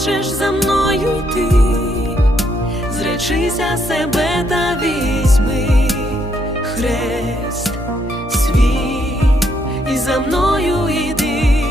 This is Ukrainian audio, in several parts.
хочеш за мною йти, зречися себе та візьми хрест свій і за мною йди.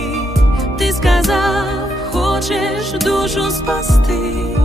Ти сказав, хочеш душу спасти,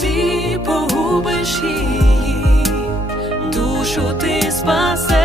ти погубиш її, душу ти спасеш,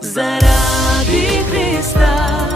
заради Христа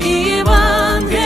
і Євангелія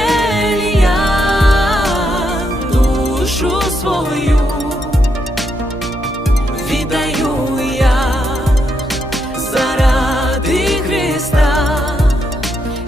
душу свою віддаю я заради Христа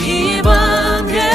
і Євангелія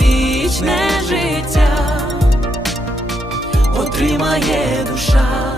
вічне життя отримає душа.